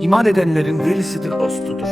İman edenlerin velisidir, dostudur.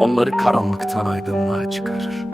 Onları karanlıktan aydınlığa çıkarır.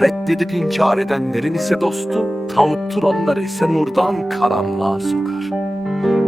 Reddedip inkar edenlerin ise dostu, tağuttur onları ise nurdan karanlığa sokar.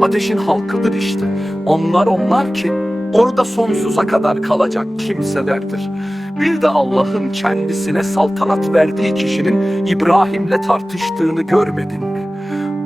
Ateşin halkıdır işte. Onlar onlar ki orada sonsuza kadar kalacak kimselerdir. Bir de Allah'ın kendisine saltanat verdiği kişinin İbrahim'le tartıştığını görmedin mi?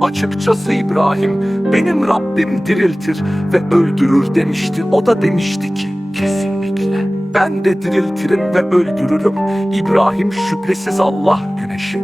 Açıkçası İbrahim benim Rabbim diriltir ve öldürür demişti. O da demişti ki kesinlikle ben de diriltirim ve öldürürüm. İbrahim şüphesiz Allah güneşi.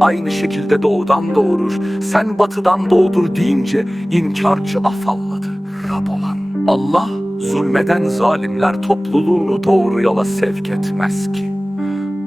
Aynı şekilde doğudan doğurur. Sen batıdan doğdur deyince inkarcı afalladı. Rab olan Allah zulmeden zalimler topluluğunu doğru yola sevk etmez ki.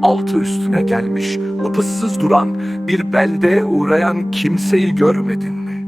Altı üstüne gelmiş, ıpıssız duran bir beldeye uğrayan kimseyi görmedin mi?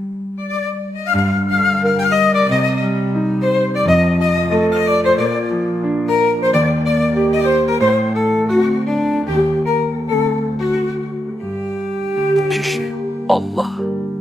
Kişi Allah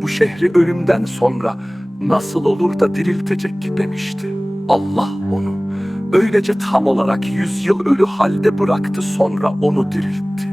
bu şehri ölümden sonra nasıl olur da diriltecek demişti. Allah onu öylece tam olarak yüz yıl ölü halde bıraktı sonra onu diriltti.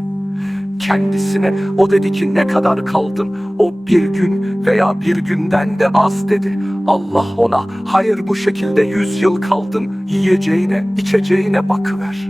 Kendisine o dedi ki ne kadar kaldın o bir gün veya bir günden de az dedi. Allah ona hayır bu şekilde yüz yıl kaldın yiyeceğine içeceğine bakıver.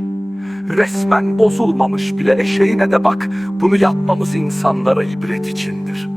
Resmen bozulmamış bile eşeğine de bak. Bunu yapmamız insanlara ibret içindir.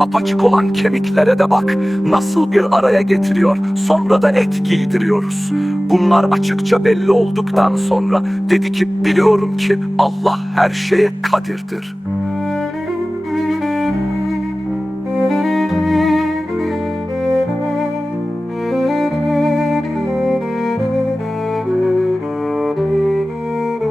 Apaçık olan kemiklere de bak. Nasıl bir araya getiriyor. Sonra da et giydiriyoruz. Bunlar açıkça belli olduktan sonra dedi ki biliyorum ki Allah her şeye kadirdir.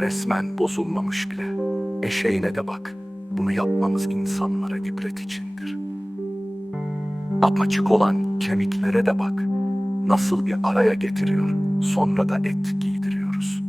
Resmen bozulmamış bile. Eşeğine de bak. Bunu yapmamız insanlara ibret içindir. Apaçık olan kemiklere de bak. Nasıl bir araya getiriyor. Sonra da et giydiriyoruz.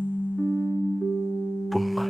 Bunlar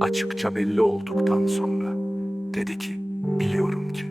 açıkça belli olduktan sonra dedi ki biliyorum ki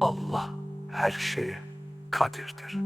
Allah her şeye kadirdir.